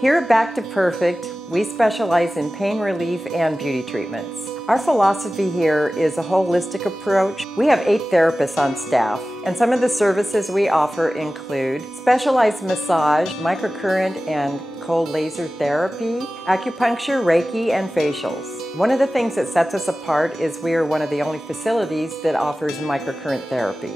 Here at Back to Perfect, we specialize in pain relief and beauty treatments. Our philosophy here is a holistic approach. We have eight therapists on staff, and some of the services we offer include specialized massage, microcurrent and cold laser therapy, acupuncture, Reiki, and facials. One of the things that sets us apart is we are one of the only facilities that offers microcurrent therapy.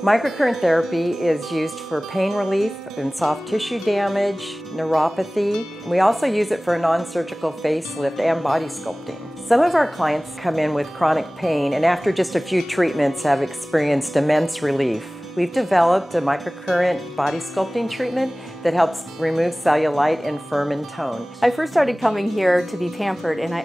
Microcurrent therapy is used for pain relief and soft tissue damage, neuropathy. We also use it for a non-surgical facelift and body sculpting. Some of our clients come in with chronic pain and after just a few treatments have experienced immense relief. We've developed a microcurrent body sculpting treatment that helps remove cellulite and firm and tone. I first started coming here to be pampered and I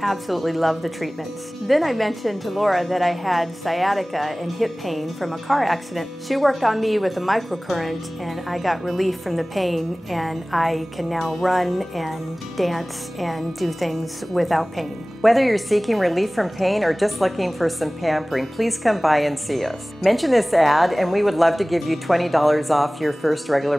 absolutely love the treatments. Then I mentioned to Laura that I had sciatica and hip pain from a car accident. She worked on me with a microcurrent and I got relief from the pain and I can now run and dance and do things without pain. Whether you're seeking relief from pain or just looking for some pampering, please come by and see us. Mention this ad and we would love to give you $20 off your first regular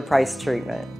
price treatment.